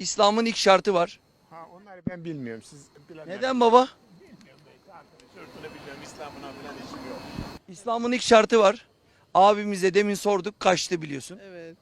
İslam'ın ilk şartı var. Ha onları ben bilmiyorum. Siz bilenler. Neden baba? Biliyorum. İslam'ına falan işim yok. İslam'ın ilk şartı var. Abimize demin sorduk kaçtı biliyorsun. Evet.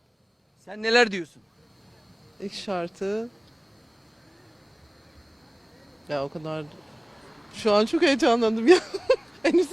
Sen neler diyorsun? İlk şartı... Ya o kadar... Şu an çok heyecanlandım ya. Henüz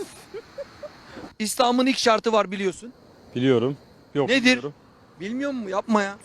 İslam'ın ilk şartı var biliyorsun. Biliyorum. Yok Nedir? bilmiyorum. Bilmiyor musun? Yapma ya.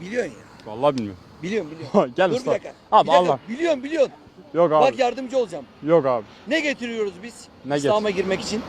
Biliyorsun ya. Vallahi bilmiyorum. Biliyorum biliyorum. Gel Dur bir dakika. Abi Bir dakika. Allah. Biliyorum biliyorum. Yok abi. Bak yardımcı olacağım. Yok abi. Ne getiriyoruz biz Ne İslam'a girmek için?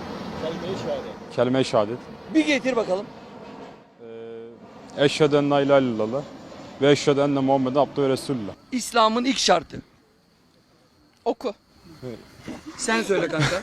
Kelime-i şehadet. Bir getir bakalım. Ee, eşhedü en la ilahe illallah ve eşhedü enne Muhammeden abdü ve resulullah. İslam'ın ilk şartı. oku. Sen söyle kanka.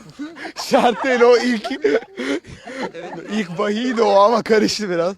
Şart değil o ilk. ilk vahiydi o ama karıştı biraz.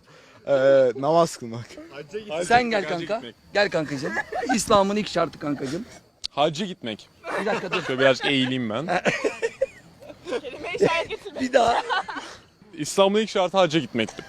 Ee, namaz kılmak. Sen gel kanka. Gel kankacığım. İslam'ın ilk şartı kankacığım. Hacca gitmek. Bir dakika dur. Şöyle birazcık eğileyim ben. Bir daha. İslam'ın ilk şartı hacca gitmektir.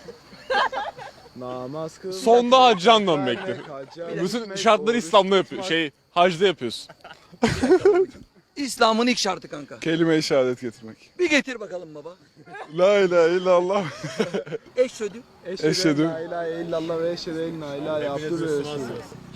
Namaz kılmak. Sonda haccan dönmektir. Hacca Bütün şartları İslam'da yapıyor. Şey hacda yapıyorsun. İslam'ın ilk şartı kanka. Kelime-i şehadet getirmek. Bir getir bakalım baba. La ilahe illallah. Eşhedü. Eşhedü. La ilahe illallah ve eşhedü enne la ilahe abdü ve resulü.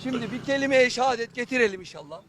Şimdi bir kelimeye şehadet getirelim inşallah.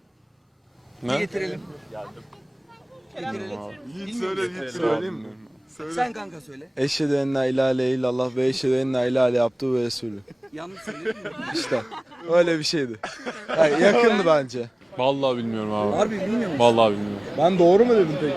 Bir Ne? getirelim. Getirelim. Yiğit söyle, Yiğit söyleyeyim mi? Sen kanka söyle. Eşhedü en la ilahe illallah ve eşhedü enne la ilahe abdü ve resulü. Yanlış söyledin mi? İşte öyle bir şeydi. Yani yakındı bence. Vallahi bilmiyorum abi. Harbi bilmiyor musun? Vallahi bilmiyorum. Ben doğru mu dedim peki?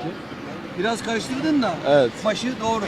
Biraz karıştırdın da. Evet. Başı doğru.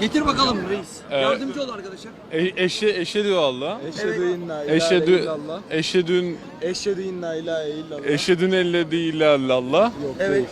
Getir bakalım reis. Evet. Yardımcı ol arkadaşa. E, eşe, eşe diyor Allah. Eşhedü en la ilahe Eşhedü, illallah. eşhedün, Eşhedü en la ilahe illallah. eşhedün elle değil illallah. Yok Evet.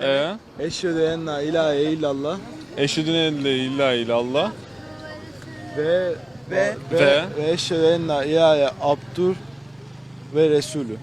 değil. E, Eşhedü en la ilahe illallah. eşhedün elle illa illallah. Ve Ve Ve? ve eşhedü en la ilahe abdur ve resulü.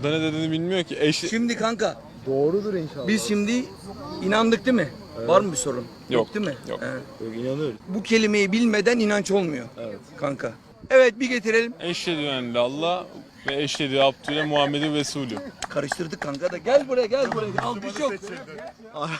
O da ne dediğini bilmiyor ki. Eş, şimdi kanka Doğrudur inşallah. biz şimdi inandık değil mi? Var mı bir sorun? Yok, değil mi? yok. He. Yok inanıyorum. Bu kelimeyi bilmeden inanç olmuyor. Evet. Kanka. Evet bir getirelim. eşhedü en illallah ve eşhedü abdüle Muhammed'in Resulü. Karıştırdık kanka da. Gel buraya gel buraya. Alkış yok.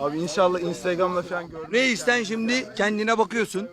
Abi inşallah Instagram'da falan görürüm. Reisten şimdi kendine bakıyorsun.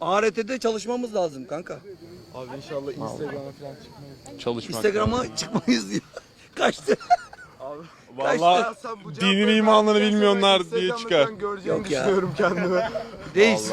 ART'de çalışmamız lazım kanka. Abi inşallah Instagram'a falan çıkmayız. Çalışmak. Instagram'a çıkmayız diyor. Kaçtı. Vallahi dinin imanlarını bilmiyorlar diye çıkar. Yok ya. düşünüyorum kendimi. Reis.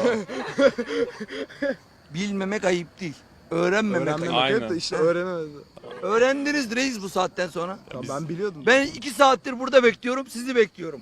Bilmemek ayıp değil. Öğrenmemek Öğrenmemek ayıp. Aynen. de işte öğrenemedim. Öğrendiniz reis bu saatten sonra. Tamam, ben biliyordum. Ben iki saattir burada bekliyorum. Sizi bekliyorum.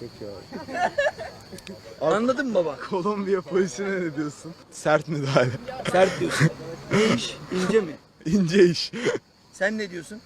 Çok ya. Anladın mı baba? Kolombiya polisine ne diyorsun? Sert müdahale. Sert diyorsun. Ne iş? İnce mi? İnce iş. Sen ne diyorsun?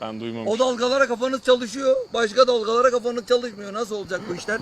Ben duymamıştım. O dalgalara kafanız çalışıyor. Başka dalgalara kafanız çalışmıyor. Nasıl olacak bu işler?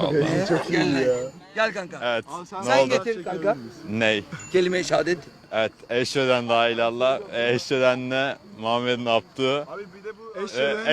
Abi, çok iyi Gel lan. ya. Gel kanka. Evet. Sen getir kanka. Ney? Kelime-i şehadet. Evet. Eşhedü la ilallah ve eşhedü enne Muhammed'in abdü. Abi bir de bu Ee, eşhedü-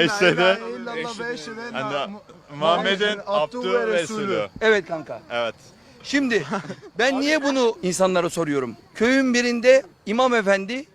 Enne Muhammed'in abdü ve Resulü. Evet kanka. Evet. Şimdi ben niye bunu insanlara soruyorum? Köyün birinde imam efendi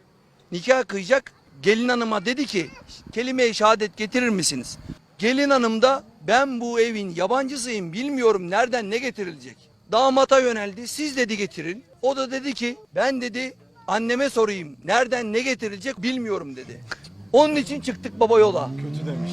nikah kıyacak. Gelin hanıma dedi ki kelime-i şehadet getirir misiniz? Gelin hanım da ben bu evin yabancısıyım bilmiyorum nereden ne getirilecek. Damata yöneldi siz dedi getirin. O da dedi ki ben dedi anneme sorayım nereden ne getirilecek bilmiyorum dedi. Onun için çıktık baba yola. Kötü demiş.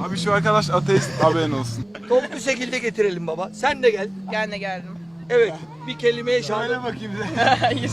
Abi şu arkadaş ateist haberin olsun. Toplu şekilde getirelim baba. Sen de gel. Ben de geldim. Evet bir kelimeye şehadet. Söyle bakayım bize. Hayır.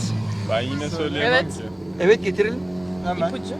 Ben yine söyleyemem Evet. ki. Evet getirelim. Hemen. İpucu.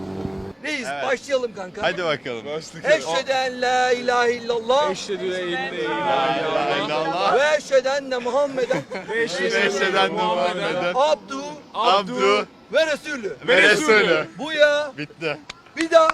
Reis Evet. başlayalım kanka. Hadi bakalım. Eşhedü en la ilahe illallah Eşhedü en la La ilahe illallah ve eşhedü enne Muhammeden ve eşhedü enne Muhammed'in abdu abdü ve resulü. ve Resulü. Bu ya. Bitti. Bir daha.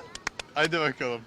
Hadi bakalım.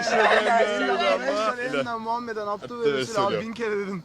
Eşhedü en la Muhammeden abdü ve resulü. Abi bin kere dedim.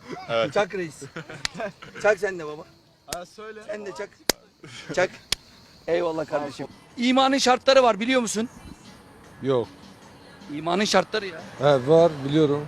Çak reis. Çak sen de baba. Ha söyle. Sen de çak. Çak. Eyvallah kardeşim. İmanın şartları var biliyor musun? Yok. İmanın şartları ya. Evet var biliyorum.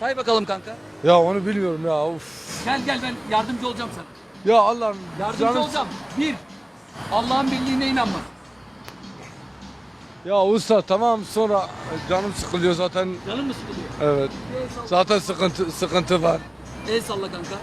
Say bakalım kanka. Ya onu bilmiyorum ya. Uf. Gel gel ben yardımcı olacağım sana. Ya Allah'ım Yardımcı canım- olacağım. Bir. Allah'ın birliğine inanmak. Ya usta tamam sonra canım sıkılıyor zaten. Canın mı sıkılıyor? Evet. Zaten sıkıntı sıkıntı var. el salla kanka.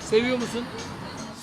Seviyor musun?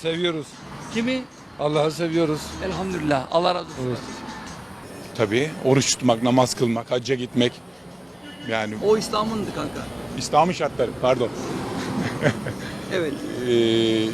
Seviyoruz. Kimi? Allah'ı seviyoruz. Elhamdülillah. Allah razı olsun. Evet. Tabii oruç tutmak, namaz kılmak, hacca gitmek. Yani O İslam'ındı kanka. İslam'ın şartları pardon. Evet. Ee,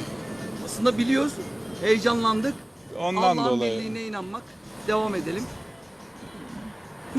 Aslında biliyoruz. Heyecanlandık. ondan Allah'ın dolayı. birliğine inanmak. Devam edelim.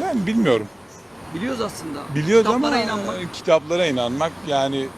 Yani bilmiyorum. Biliyoruz aslında. Biliyoruz Kitaplara ama inanmak. e, kitaplara inanmak yani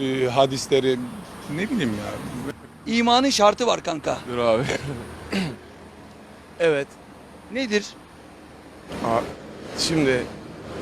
e, hadisleri ne bileyim ya. İmanın şartı var kanka. Dur abi. Evet. Nedir? Şimdi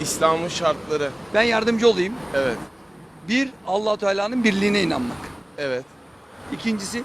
İslam'ın şartları. Ben yardımcı olayım. Evet. Bir, allah Teala'nın birliğine inanmak. Evet. İkincisi,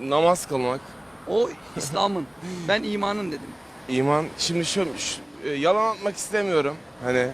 Namaz kılmak. o İslam'ın. ben imanın dedim. iman. Şimdi şu, şu- e, yalan atmak istemiyorum. Hani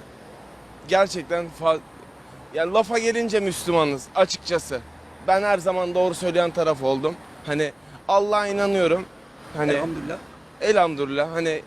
gerçekten fa- yani lafa gelince Müslümanız açıkçası. Ben her zaman doğru söyleyen taraf oldum. Hani Allah'a inanıyorum. Hani Elhamdülillah. elhamdülillah hani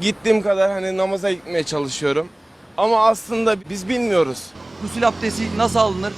gittiğim kadar hani namaza gitmeye çalışıyorum. Ama aslında biz bilmiyoruz. Gusül abdesti nasıl alınır?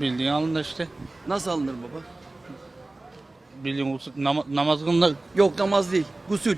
Bildiğin alın da işte. Nasıl alınır baba? Bildiğin usul, nama, namaz kılında Yok namaz değil. Gusül.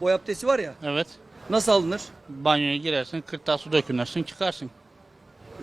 Boy abdesti var ya. evet. Nasıl alınır? Banyoya girersin, 40 tane su dökünersin, çıkarsın.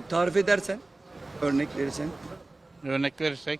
Tarif edersen. Örnek verirsen. Örnek verirsek.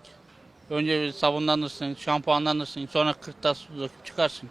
Önce bir sabunlanırsın, şampuanlanırsın, sonra 40 tane su döküp çıkarsın.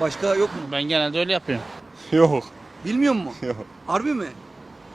Başka yok mu? Ben genelde öyle yapıyorum. Yok. Bilmiyor musun? Yok. Harbi mi?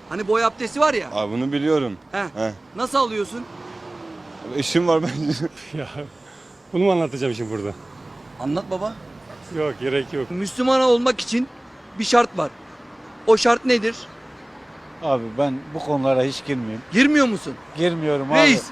Hani boy abdesti var ya. Abi bunu biliyorum. He. He. Nasıl alıyorsun? İşim var ben. Bunu mu anlatacağım şimdi burada? Anlat baba. Yok gerek yok. Müslüman olmak için bir şart var. O şart nedir? Abi ben bu konulara hiç girmiyorum. Girmiyor musun? Girmiyorum Reis.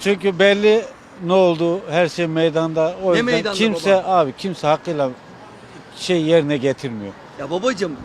Çünkü belli ne oldu her şey meydanda. O Ne yüzden meydanda kimse baba? abi kimse hakkıyla şey yerine getirmiyor. Ya babacığım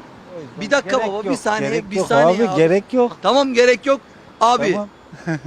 bir dakika Gerek baba bir yok, saniye gerek bir yok saniye abi, abi. gerek yok. Tamam gerek yok. Abi Tamam.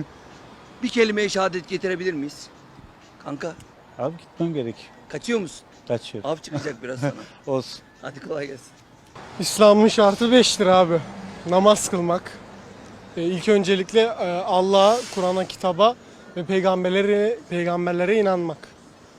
bir kelime-i şehadet getirebilir miyiz? Kanka Abi gitmem gerek. kaçıyor musun? Kaçıyor. Av çıkacak biraz sonra. Olsun. Hadi kolay gelsin. İslam'ın şartı beştir abi. Namaz kılmak. E, ilk öncelikle e, Allah'a, Kur'an'a, kitaba ve peygamberlere, peygamberlere inanmak.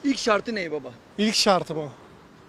İlk şartı ne baba? İlk şartım o.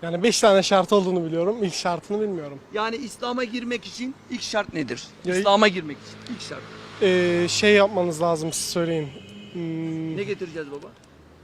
Yani beş tane şart olduğunu biliyorum. İlk şartını bilmiyorum. Yani İslam'a girmek için ilk şart nedir? Ya- İslam'a girmek için ilk şart. E, şey yapmanız lazım siz söyleyin. Hmm, Ne getireceğiz baba?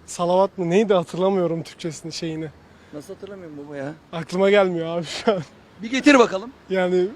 salavat mı? Neydi hatırlamıyorum Türkçesini şeyini. Nasıl hatırlamıyorum baba ya? Aklıma gelmiyor abi şu an. Bir getir bakalım. Yani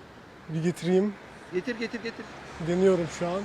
bir getireyim. Getir getir getir. Deniyorum şu an.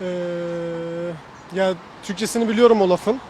Ee, ya Türkçesini biliyorum o lafın.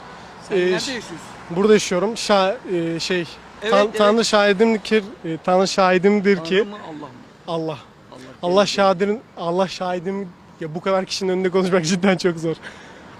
Sen Ee, nerede yaşıyorsun? Burada yaşıyorum. Şa e, şey Evet, Tan- evet. Tanrı şahidimdir, e, Tanrı şahidimdir ki mı Allah mı? Allah. Allah. Allah şahidim Allah şahidim ya bu kadar kişinin önünde konuşmak cidden çok zor.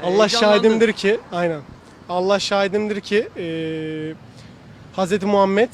Allah şahidimdir ki aynen. Allah şahidimdir ki e, Hz. Muhammed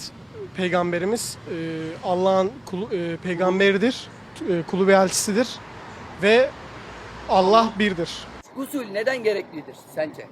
peygamberimiz e, Allah'ın kulu, e, peygamberidir, e, kulu ve elçisidir ve Allah birdir. Gusül neden gereklidir sence?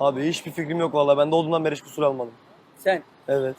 Abi hiçbir fikrim yok vallahi. Ben doğduğumdan beri hiç kusur almadım. Sen Evet.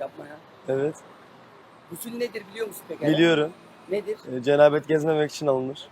yapma ya. Evet. Gusül nedir biliyor musun peki? Biliyorum. Nedir? E, cenabet gezmemek için alınır.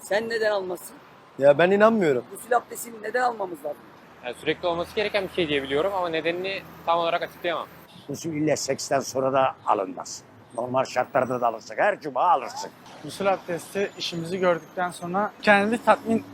Sen neden almasın? Ya ben inanmıyorum. Gusül abdestini neden almamız lazım? Yani sürekli olması gereken bir şey diye biliyorum ama nedenini tam olarak açıklayamam. Gusül ille seksten sonra da alınmaz. Normal şartlarda da alırsın. Her cuma alırsın. Gusül abdesti işimizi gördükten sonra kendimizi tatmin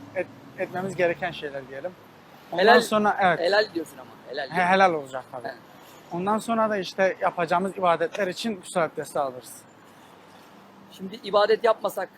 etmemiz gereken şeyler diyelim. Ondan Helal- sonra evet Helal diyorsun ama. Helal. he- helal olacak tabii. He. Ondan sonra da işte yapacağımız ibadetler için gusül abdesti alırız. Şimdi ibadet yapmasak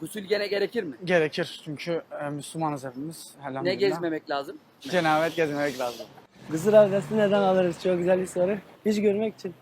gusül gene gerekir mi? Gerekir çünkü e, Müslümanız hepimiz. Ne gezmemek lazım? Cenabet gezmemek lazım. Gısır abdesti neden alırız? Çok güzel bir soru. İş görmek için.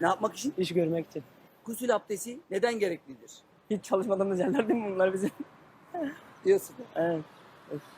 Ne yapmak için? İş görmek için. Gusül abdesti neden gereklidir? Hiç çalışmadığımız yerler değil mi bunlar bizim? Diyorsun. Evet.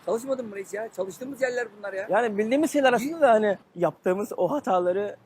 Çalışmadın mı reis ya? Çalıştığımız yerler bunlar ya. Yani bildiğimiz şeyler aslında da hani yaptığımız o hataları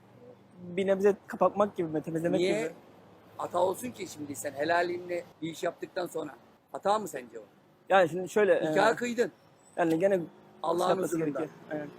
bir nebze kapatmak gibi, temizlemek Niye gibi. hata olsun ki şimdi sen helalinle bir iş yaptıktan sonra? Hata mı sence o? Yani şimdi şöyle Nikahı e, kıydın. yani gene Allah'ın yapması huzurunda.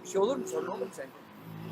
Bir şey olur mu? Sorun olur mu sence?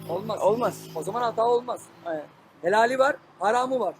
Olmaz. Olmaz. O zaman hata olmaz. Aynen. Helali var, haramı var.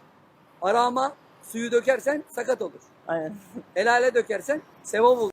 Harama suyu dökersen sakat olur. Aynen. Helale dökersen sevap olur.